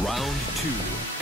Round two.